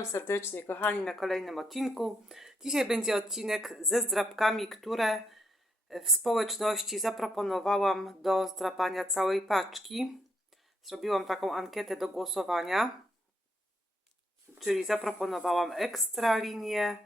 Witam serdecznie, kochani, na kolejnym odcinku. Dzisiaj będzie odcinek ze zdrapkami, które w społeczności zaproponowałam do zdrapania całej paczki. Zrobiłam taką ankietę do głosowania, czyli zaproponowałam ekstra linię,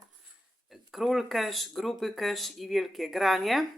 król cash, gruby cash i wielkie granie.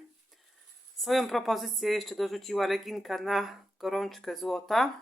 Swoją propozycję jeszcze dorzuciła Reginka na gorączkę złota.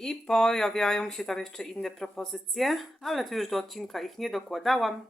I pojawiają się tam jeszcze inne propozycje, ale tu już do odcinka ich nie dokładałam.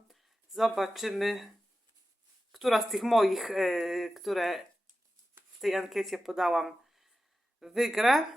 Zobaczymy, która z tych moich, yy, które w tej ankiecie podałam, wygra.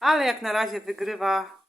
Ale jak na razie wygrywa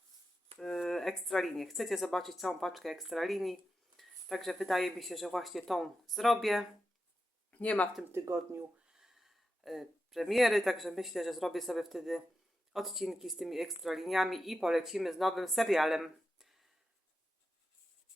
yy, ekstralinię. Chcecie zobaczyć całą paczkę ekstralinii, także wydaje mi się, że właśnie tą zrobię. Nie ma w tym tygodniu yy, premiery, także myślę, że zrobię sobie wtedy odcinki z tymi ekstraliniami i polecimy z nowym serialem.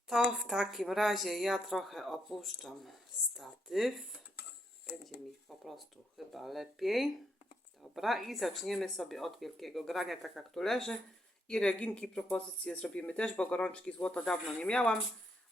To w takim razie ja trochę opuszczam statyw. Będzie mi po prostu chyba lepiej. Dobra, i zaczniemy sobie od wielkiego grania, tak jak tu leży. I reginki propozycje zrobimy też, bo gorączki złota dawno nie miałam.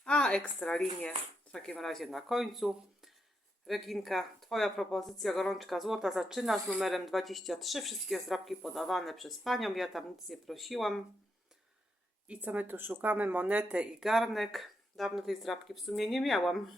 A ekstralinie w takim razie na końcu. Reginka, Twoja propozycja gorączka złota zaczyna z numerem 23. Wszystkie zdrabki podawane przez Panią. Ja tam nic nie prosiłam. I co my tu szukamy? Monetę i garnek. Dawno tej zdrabki w sumie nie miałam.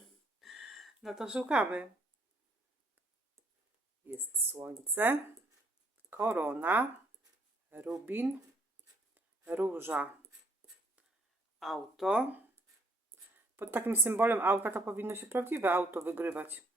No to szukamy. Jest słońce, korona, rubin, róża, auto, pod takim symbolem auta to powinno się prawdziwe auto wygrywać.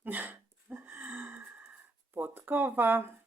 Podkowa,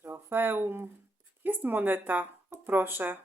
trofeum, jest moneta. O proszę.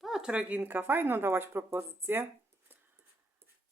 Patrz Reginka, fajną dałaś propozycję.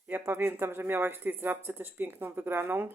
Ja pamiętam, że miałaś w tej zrabce też piękną wygraną.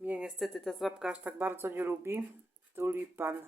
Mnie niestety ta zrabka aż tak bardzo nie lubi. Tulipan,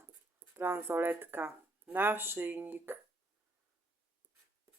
bransoletka, naszyjnik,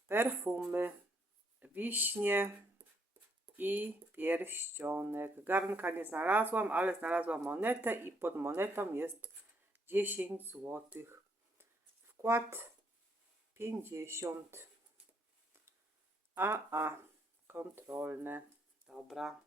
perfumy wiśnie i pierścionek. Garnka nie znalazłam, ale znalazłam monetę i pod monetą jest 10 zł. Wkład 50. AA kontrolne. Dobra.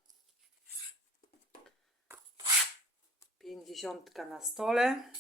50 na stole.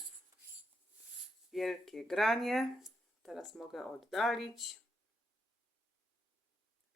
Wielkie granie. Teraz mogę oddalić.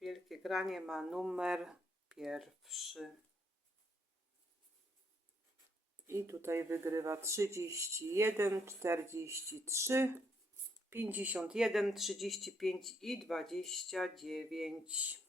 Wielkie granie ma numer pierwszy. I tutaj wygrywa 31, 43, 51, 35 i 29.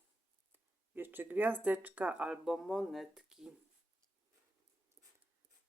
Jeszcze gwiazdeczka albo monetki.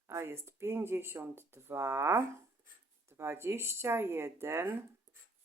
A jest 52, 21,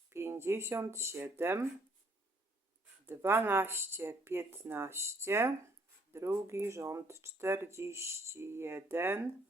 57, dwanaście, piętnaście, drugi rząd czterdzieści jeden,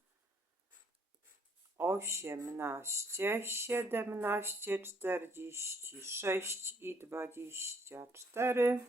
osiemnaście, siedemnaście, czterdzieści sześć i dwadzieścia cztery,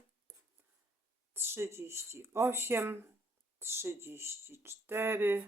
trzydzieści osiem, trzydzieści cztery,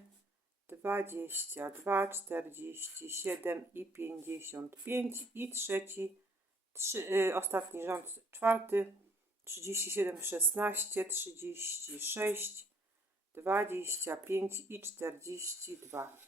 dwadzieścia dwa, czterdzieści siedem i pięćdziesiąt pięć i trzeci, y, ostatni rząd czwarty 37, 16, 36, 25 i 42.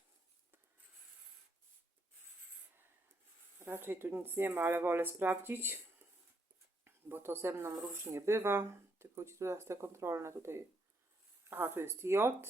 Raczej tu nic nie ma, ale wolę sprawdzić, bo to ze mną różnie bywa. Tylko gdzie teraz te kontrolne tutaj. Aha, tu jest J,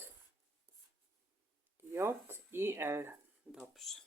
J i L. Dobrze.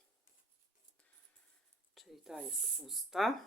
Czyli ta jest pusta.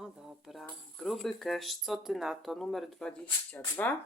No dobra. Gruby cash, co ty na to? Numer 22.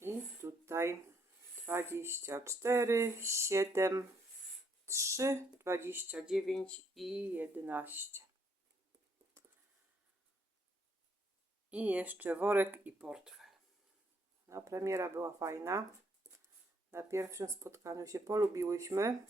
I tutaj 24, 7, 3, 29 i 11. I jeszcze worek i portfel. No, premiera była fajna. Na pierwszym spotkaniu się polubiłyśmy.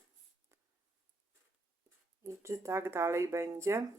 I czy tak dalej będzie?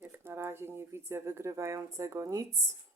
Jak na razie nie widzę wygrywającego nic.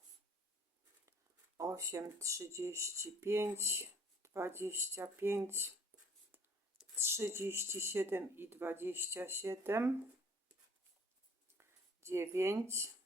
8, 35, 25, trzydzieści siedem i dwadzieścia siedem, dziewięć,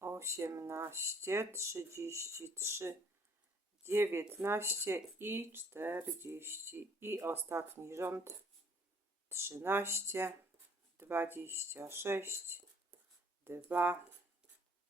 osiemnaście, trzydzieści trzy, dziewiętnaście i czterdzieści. I ostatni rząd trzynaście, dwadzieścia sześć, dwa,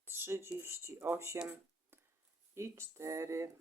trzydzieści osiem i cztery.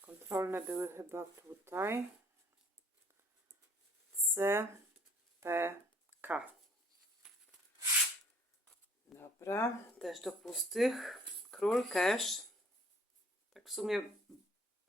Kontrolne były chyba tutaj. C, P, K. Dobra, też do pustych. Król cash. Tak w sumie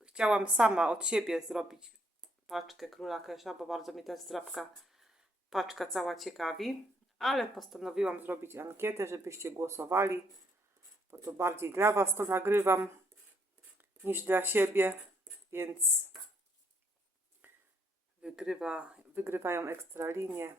chciałam sama od siebie zrobić paczkę króla kesza, bo bardzo mi ta zdrabka paczka cała ciekawi. Ale postanowiłam zrobić ankietę, żebyście głosowali, bo to bardziej dla Was to nagrywam niż dla siebie, więc wygrywa, wygrywają ekstralinie.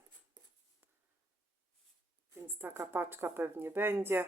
Więc taka paczka pewnie będzie.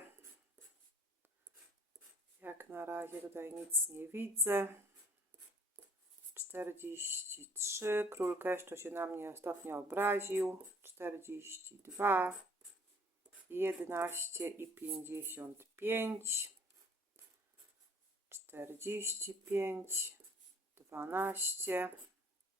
Jak na razie tutaj nic nie widzę. 43. Król Kesz to się na mnie ostatnio obraził. 42. 11 i 55. 45. 12.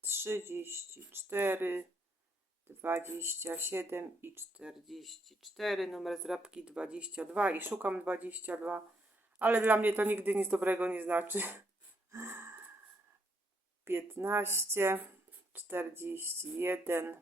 34. 27 i 44. Numer zdrabki 22 i szukam 22. Ale dla mnie to nigdy nic dobrego nie znaczy. 15, 41,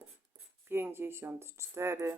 54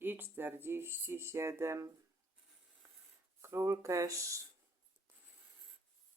i 47. Król Kesz,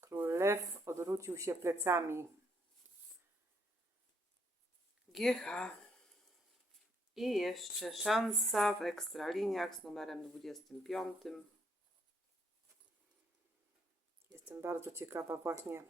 król Lew odwrócił się plecami. GH i jeszcze szansa w ekstraliniach z numerem 25. Jestem bardzo ciekawa właśnie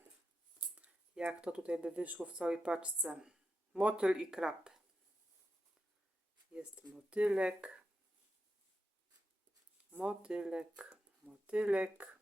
jak to tutaj by wyszło w całej paczce. Motyl i krab. Jest motylek. Motylek, motylek.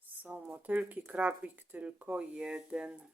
Są motylki, krabik tylko jeden.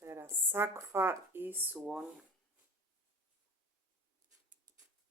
Teraz sakwa i słoń.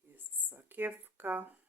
Jest sakiewka.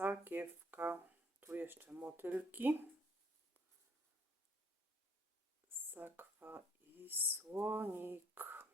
Sakiewka, tu jeszcze motylki, sakwa i słonik.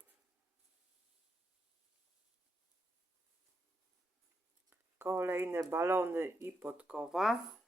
Kolejne balony i podkowa.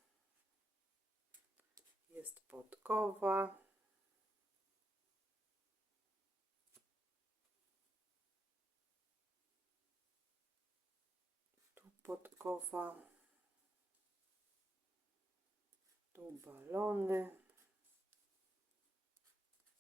Jest podkowa. Podkowa. Tu balony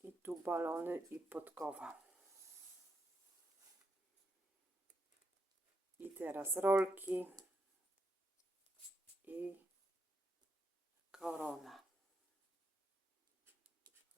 i tu balony i podkowa. I teraz rolki i korona.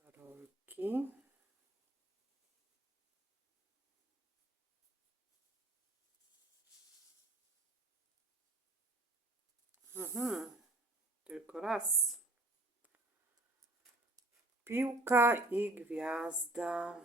Rolki. Tylko raz. Piłka i gwiazda.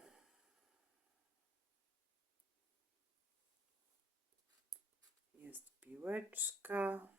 Jest piłeczka.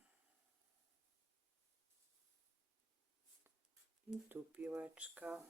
I tu piłeczka.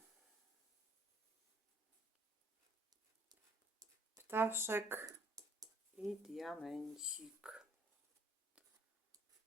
Ptaszek i diamencik.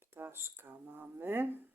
Ptaszka mamy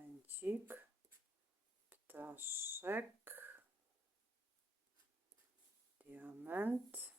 diamencik, ptaszek, diament,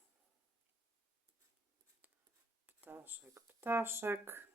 ptaszek, ptaszek.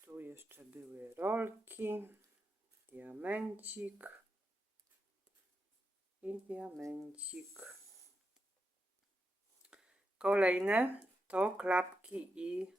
Tu jeszcze były rolki, diamencik i diamencik. Kolejne to klapki i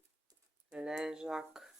leżak.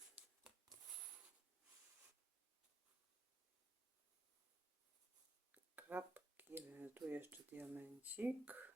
Tu jeszcze diamencik.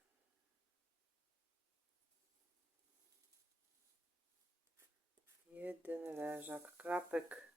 Jeden leżak. Klapek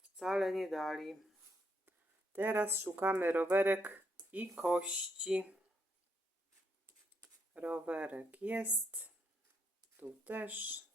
wcale nie dali. Teraz szukamy rowerek i kości. Rowerek jest. Tu też.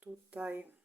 Tutaj.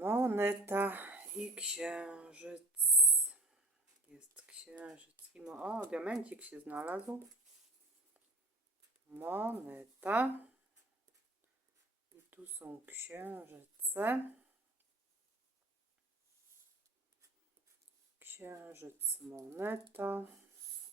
Moneta i księżyc. Jest księżyc i mo- O, diamencik się znalazł. Moneta. I tu są księżyce. Księżyc, moneta.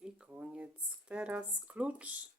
I koniec. Teraz klucz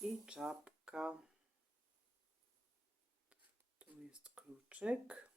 i czapka. Tu jest kluczyk.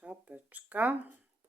Czapeczka.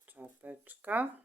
Czapeczka.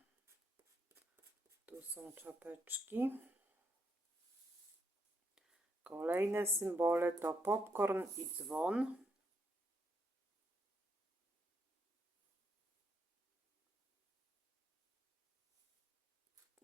Tu są czapeczki. Kolejne symbole to popcorn i dzwon.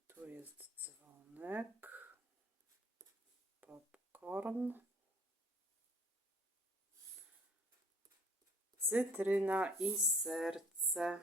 Tu jest dzwonek. Popcorn. Cytryna i serce.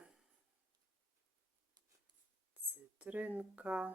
Cytrynka.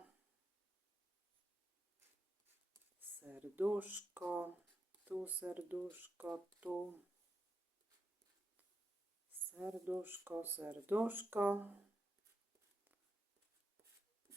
Serduszko. Tu serduszko, tu. Serduszko, serduszko.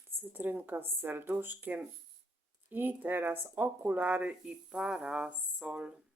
Cytrynka z serduszkiem. I teraz okulary i parasol.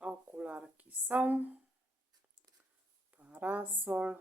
Okularki są. Parasol.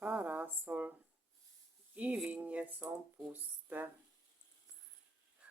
Parasol. I linie są puste.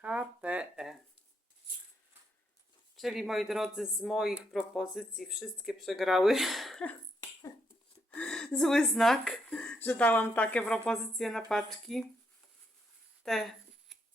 HPE. Czyli moi drodzy, z moich propozycji wszystkie przegrały. Zły znak, że dałam takie propozycje na paczki. Te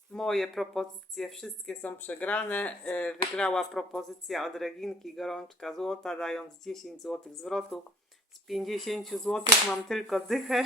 moje propozycje wszystkie są przegrane. E, Wygrała propozycja od Reginki Gorączka Złota, dając 10 zł zwrotu. Z 50 zł mam tylko dychę.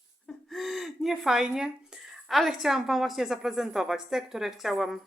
Nie fajnie, ale chciałam Wam właśnie zaprezentować te, które chciałam,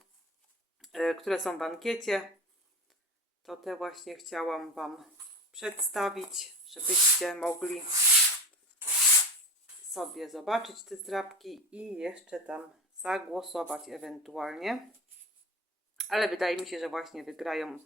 e, które są w ankiecie. To te właśnie chciałam Wam przedstawić, żebyście mogli sobie zobaczyć te zdrabki i jeszcze tam zagłosować ewentualnie. Ale wydaje mi się, że właśnie wygrają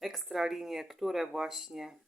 ekstralinie, które właśnie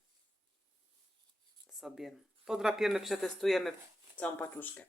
sobie podrapiemy, przetestujemy całą paczuszkę.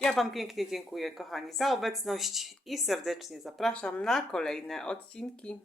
Ja Wam pięknie dziękuję, kochani, za obecność i serdecznie zapraszam na kolejne odcinki.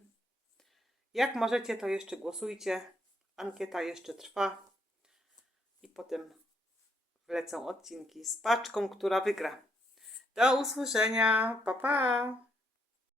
Jak możecie, to jeszcze głosujcie. Ankieta jeszcze trwa. I potem wlecą odcinki z paczką, która wygra. Do usłyszenia. Pa, pa.